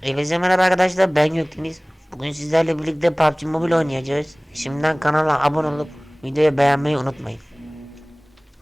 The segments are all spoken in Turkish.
Hepinize merhaba arkadaşlar ben Gökdeniz. Bugün sizlerle birlikte PUBG Mobile oynayacağız. Şimdiden kanala abone olup videoyu beğenmeyi unutmayın.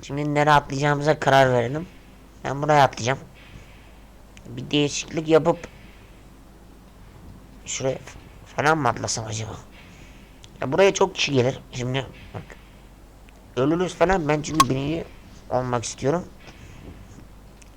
Şimdi nereye atlayacağımıza karar verelim. Ben buraya atlayacağım. Bir değişiklik yapıp şuraya falan mı atlasam acaba? Ya buraya çok kişi gelir. Şimdi bak. Ölürüz falan ben çünkü birinci olmak istiyorum.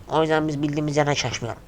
O yüzden biz bildiğimiz yerden şaşmıyorum.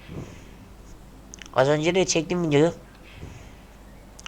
Az önce de çektim videoyu.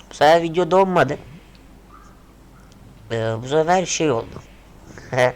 Bu sefer video donmadı. Ee, bu sefer şey oldu.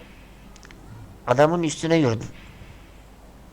Adamın üstüne yürüdüm.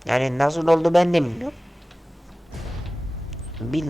Yani nasıl oldu ben de bilmiyorum. Bil,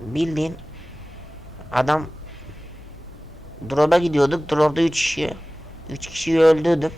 bildiğin adam drop'a gidiyorduk. Drop'ta 3 kişi 3 kişiyi öldürdüm.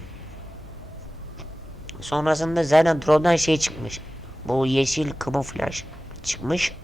Sonrasında zaten drop'dan şey çıkmış. Bu yeşil kamuflaj çıkmış.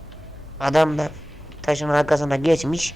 Adam da taşın arkasına geçmiş.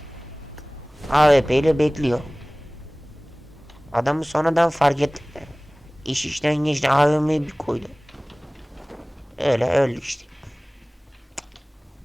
AWP ile bekliyor. Adamı sonradan fark ettiler. İş işten geçti AVM'yi bir koydu. Öyle öldük işte.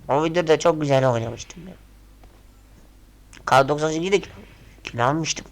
O videoda çok güzel oynamıştım ya. K98'de kil, kil almıştım.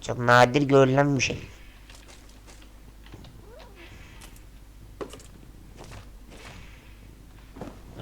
Çok nadir görülen bir şey.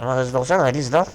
Ama hızlı olsana hadi hızlı ol.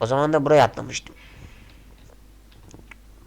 O zaman da buraya atlamıştım.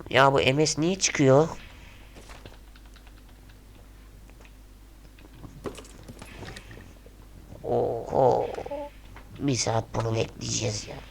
Ya bu MS niye çıkıyor? Oho. Bir saat bunu bekleyeceğiz ya.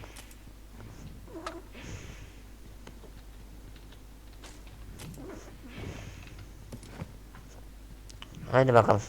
Haydi bakalım.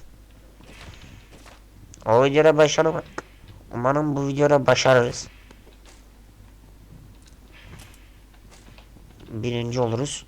O videoda başaramadık. Umarım bu videoda başarırız. Birinci oluruz.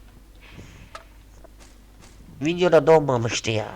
Videoda donmamıştı ya.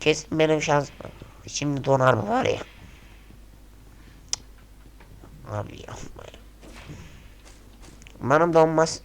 Kesin benim şans. Şimdi donar mı var ya. Abi yapma ya. Umarım donmaz.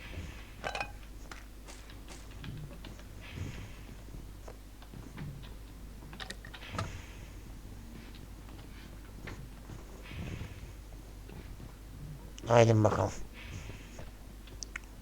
Haydi bakalım.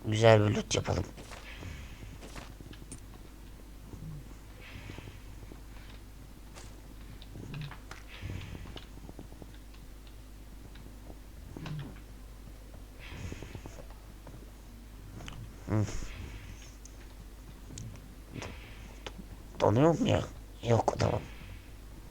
Güzel bir loot yapalım. Hı. Donuyor mu ya? Yok tamam.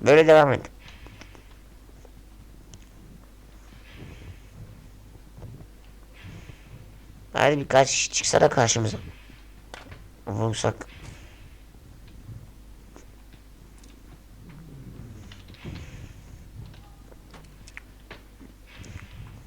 Böyle devam et. Hadi birkaç kişi çıksa da karşımıza. Vursak.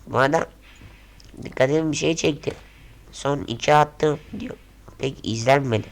Bu adam dikkatimi bir şey çekti. Son iki attığım diyor. Pek izlenmedi.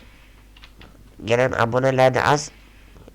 Gelen aboneler de az.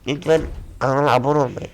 Lütfen kanala abone olmayı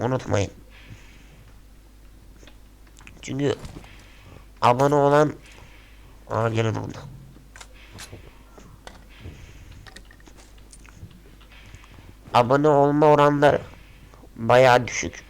unutmayın. Çünkü abone olan Aa gene oldu. Abone olma oranları bayağı düşük.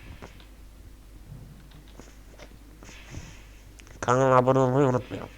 Kanala abone olmayı unutmayalım.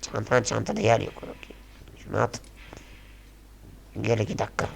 Çantan çantada yer yok. Şunu at. Gel iki dakika.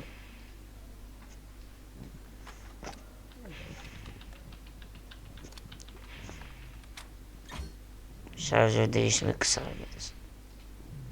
Şarjör değişimi kısa hallederiz.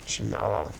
Şimdi alalım.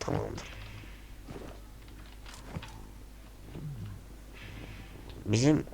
Tamamdır. Bizim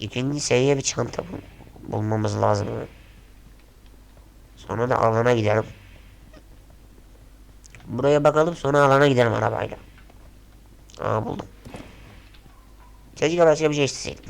ikinci seviye bir çanta bul bulmamız lazım. Sonra da alana gidelim. Buraya bakalım sonra alana gidelim arabayla. Aa buldum. Keşke başka bir şey isteseydim.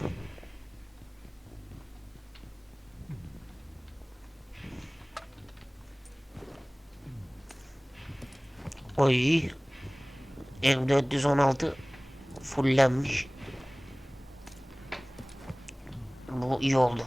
Ay. M416 fullenmiş. Bu iyi oldu.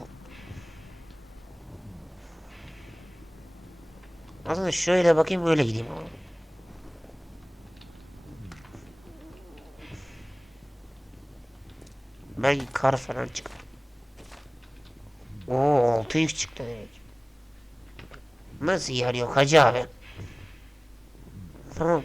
Aslında şöyle bakayım böyle gideyim. Belki kar falan çıkar. Oo 6 yük çıktı direkt. Nasıl yer yok hacı abi? Tamam.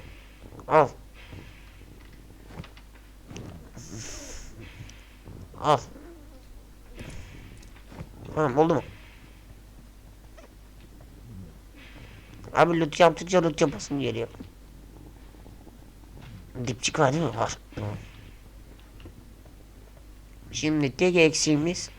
Al. Al. Tamam oldu mu? Abi loot yaptıkça loot yapasım geliyor. Dipçik var değil mi? Var. Şimdi tek eksiğimiz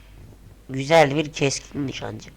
güzel bir keskin nişancı.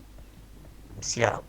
Silah.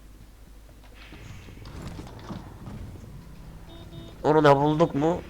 Onu da bulduk mu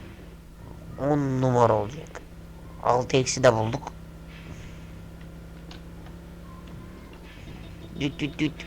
10 numara olacak. 6 eksi de bulduk. Düt düt düt.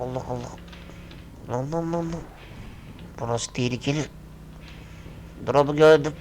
Allah Allah. Lan lan lan lan. Burası tehlikeli. Drop'u gördüm.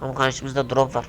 Ama karşımızda drop var.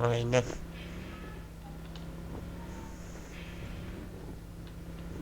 Aynen.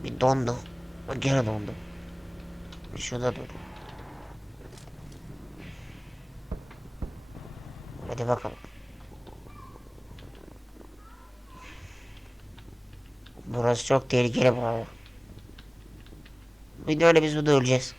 Bir dondu. Gene dondu. Şurada dur. Hadi bakalım. Burası çok tehlikeli bu arada. Bir de öyle biz burada öleceğiz.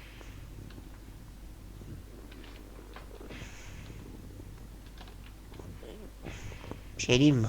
Bir şey diyeyim?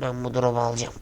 Ben bu drop'u alacağım.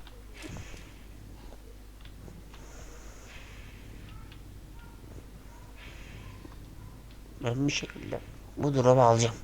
Ben bir şekilde bu drop'u alacağım.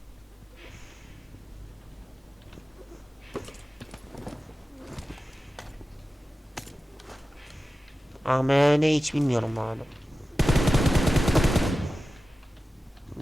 Ama ne hiç bilmiyorum arada.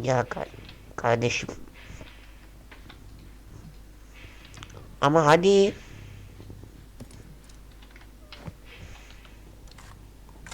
Ya kar kardeşim. Ama hadi.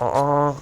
Aa.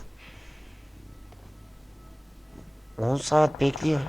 10 saat bekliyor.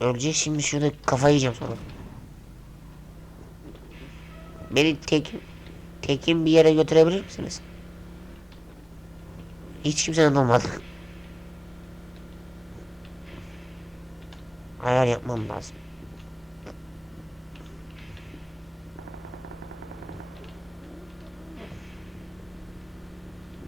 Ölecek şimdi şurada kafayı yiyeceğim sonra. Beni tek tekin bir yere götürebilir misiniz? Hiç kimsenin olmadı. Ayar yapmam lazım.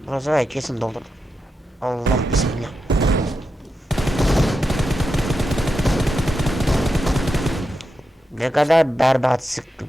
Burası var kesin doldurdu. Allah bismillah. Ne kadar berbat sıktım.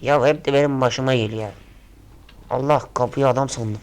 Ya hep de benim başıma geliyor. Allah kapıyı adam sandım.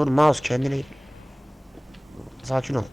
Dur mouse kendine gel. Sakin ol.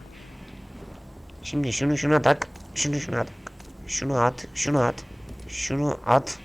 Şimdi şunu şuna tak. Şunu şuna tak. Şunu at. Şunu at. Şunu at.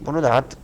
Bunu da at.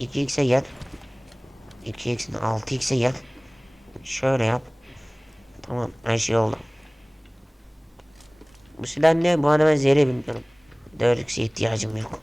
2x'e gel. 2x'in 6x'e gel. Şöyle yap. Tamam her şey oldu. Bu silah ne? Bu arada ben zehre bilmiyorum. 4x'e ihtiyacım yok.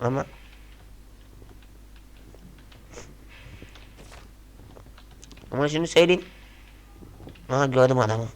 Ama Ama şunu söyleyeyim. Aha gördüm adamı.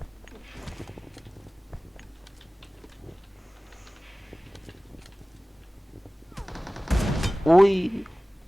Oy.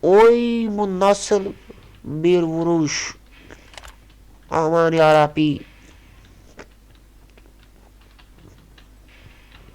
Oy bu nasıl bir vuruş. Aman yarabbi.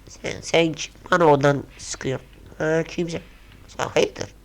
Sen, sen kim bana oradan sıkıyor? Ha kimse? Sen?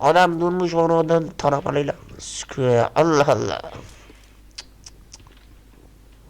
Adam durmuş oradan taramalıyla sıkıyor ya. Allah Allah.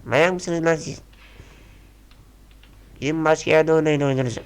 Manyak mısınız lan siz? Gidin başka yerde oynayın oynarız.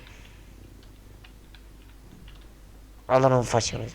Allah'ın faşırız.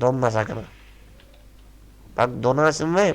Donma sakın. Bak donarsın ya.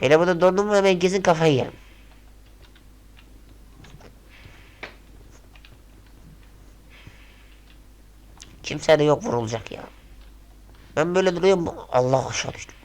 Hele bu da dondum mu ben kesin kafayı yerim. Kimse de yok vurulacak ya. Ben böyle duruyorum. Allah aşağı düştüm.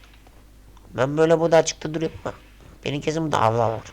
Ben böyle burada açıkta duruyorum. Bak. Benim kesin dava var.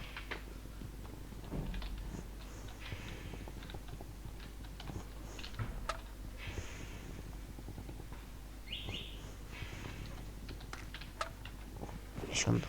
Şun,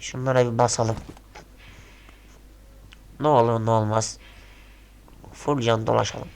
şunlara bir basalım. Ne olur ne olmaz. Full can dolaşalım.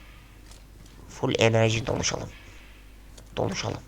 Full enerji dolaşalım. Doluşalım.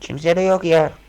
Kimse de yok ya.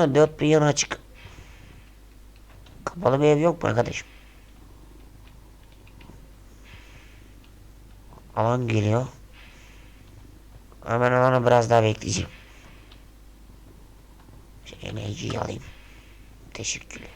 Da dört bir yanı açık. Kapalı bir ev yok mu arkadaşım? Alan geliyor. Hemen alanı biraz daha bekleyeceğim. Enerjiyi alayım. Teşekkürler.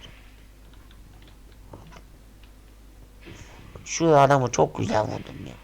Şu adamı çok güzel vurdum ya.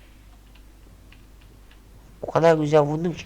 O kadar güzel vurdum ki.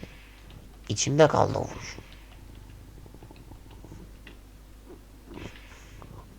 İçimde kaldı o vuruş.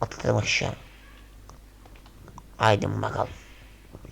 Atladım aşağı. Haydi bakalım.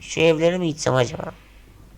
Şu evlere mi gitsem acaba?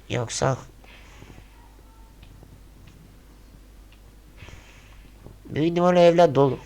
Yoksa... Büyük ihtimalle evler dolu.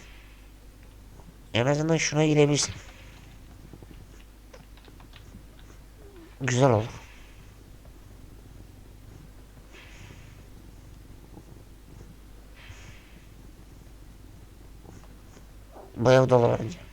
En azından şuna girebilirsin. Güzel olur. Bu dolu bence.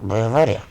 Bu var ya.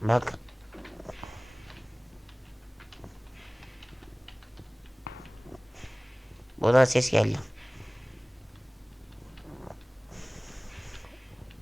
Bak. Buradan ses geldi.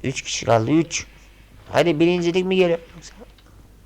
Üç kişi kaldı. Üç. Hadi birincilik mi geliyor? Yoksa,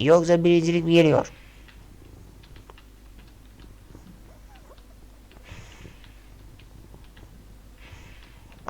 yoksa birincilik mi geliyor?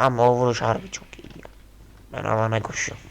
Ama o vuruş harbi çok iyi. Ben alana koşuyorum.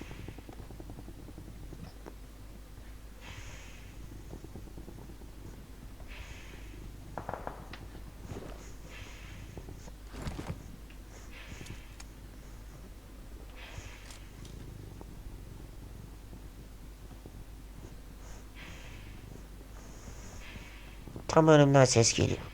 Tam önümden ses geliyor.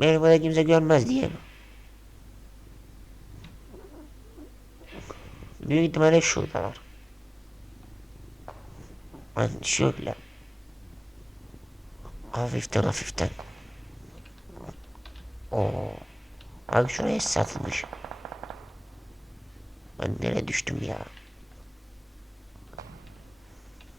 Beni burada kimse görmez diye? Büyük ihtimalle şuradalar. Ben şöyle. Hafiften hafiften. Oo. Abi şuraya satılmış. Ben nereye düştüm ya?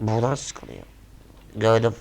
Buradan sıkılıyor. Gördüm.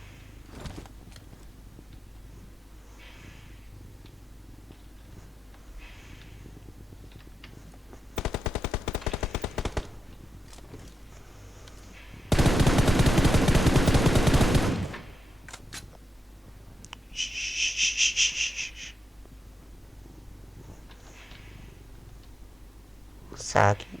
Sakin.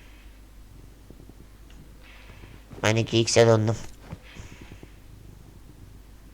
Ben 2x'e döndüm.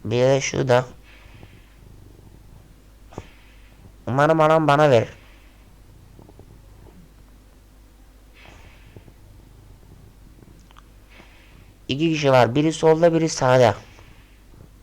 Bir de şurada. Umarım anam bana verir. İki kişi var. Biri solda biri sağda.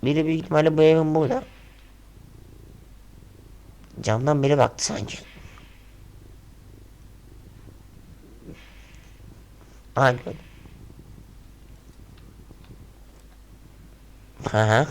Biri büyük ihtimalle bu evin burada. Camdan biri baktı sanki. Aa gördüm. Hı.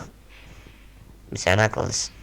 Sen haklısın.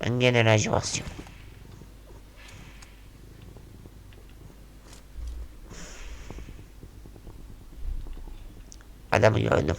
Ben gene enerji basacağım. Adamı gördüm.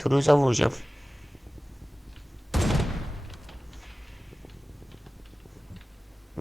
Durursa vuracağım.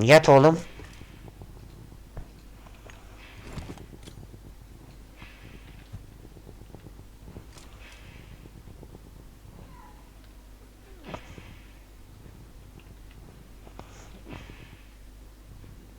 Yat oğlum.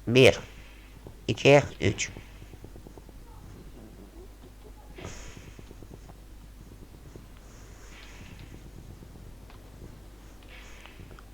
Bir, iki, üç.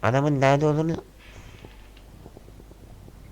Adamın nerede olduğunu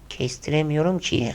kestiremiyorum ki.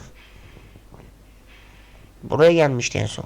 Buraya gelmişti en son.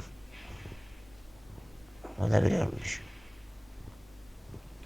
O da biliyormuş.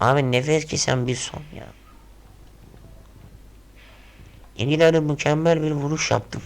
Abi nefes kesen bir son ya. İngilizce mükemmel bir vuruş yaptım.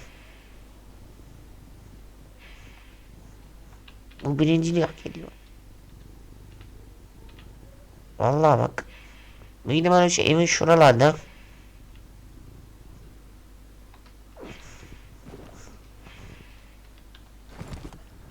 Bu birinciliği hak ediyor. Vallahi bak. Büyük ihtimalle şu evin şuralarda.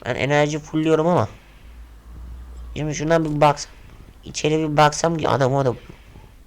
Ben enerji fulluyorum ama. Şimdi şuna bir baksam. İçeri bir baksam ki adam o da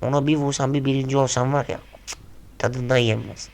ona bir vursam bir birinci olsam var ya. cık, Tadından yenmez.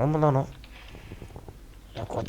O mu lan o? Yok o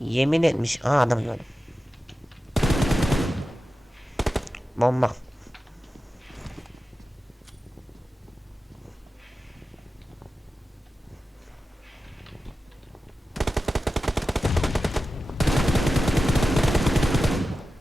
Yemin etmiş. Aa adam gördüm. Bomba.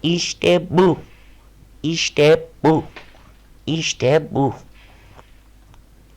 İşte bu. İşte bu. İşte bu.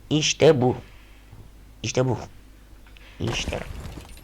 İşte bu. İşte bu. İşte.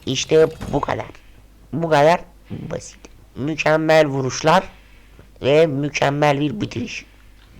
İşte bu kadar. Bu kadar basit. Mükemmel vuruşlar ve mükemmel bir bitiriş.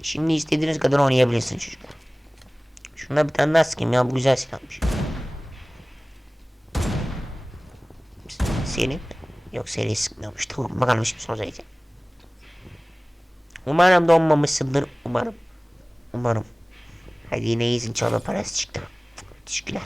Şimdi istediğiniz kadar oynayabilirsiniz çocuklar. Şuna bir tane daha sıkayım ya bu güzel silahmış. Senin yok seri sıkmıyormuş. Tamam bakalım şimdi son sayacağım. Umarım donmamışsındır. Umarım. Umarım. Hadi yine iyisin çalı parası çıktı. Teşekkürler.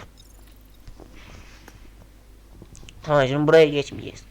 Tamam şimdi buraya geçmeyeceğiz.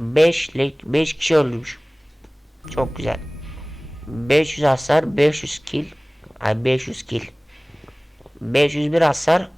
5 5 kişi öldürmüş. Çok güzel. 500 hasar, 500 kill. Ay 500 kill. 501 hasar.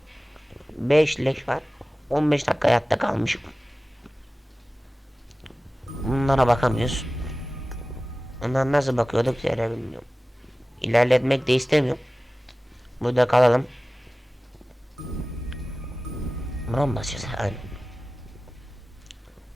5 lek var. 15 dakika hayatta kalmışım. Bunlara bakamıyoruz. Ondan nasıl bakıyorduk yere bilmiyorum. İlerletmek de istemiyorum. Burada kalalım. Buna mı basacağız? Aynen.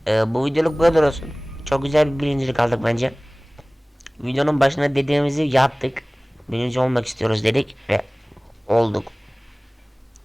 Ee, bu videoluk bu kadar olsun. Çok güzel bir birincilik aldık bence. Videonun başına dediğimizi yaptık. Birinci olmak istiyoruz dedik ve olduk.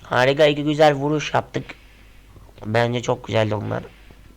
Harika iki güzel vuruş yaptık. Bence çok güzeldi onlar.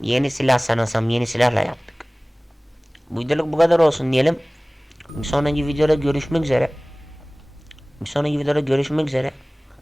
Yeni silah sanırsam yeni silahla yaptık. Bu videoluk bu kadar olsun diyelim. Bir sonraki videoda görüşmek üzere. Bir sonraki videoda görüşmek üzere.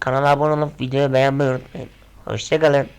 Kanala abone olup videoyu beğenmeyi unutmayın. Hoşçakalın.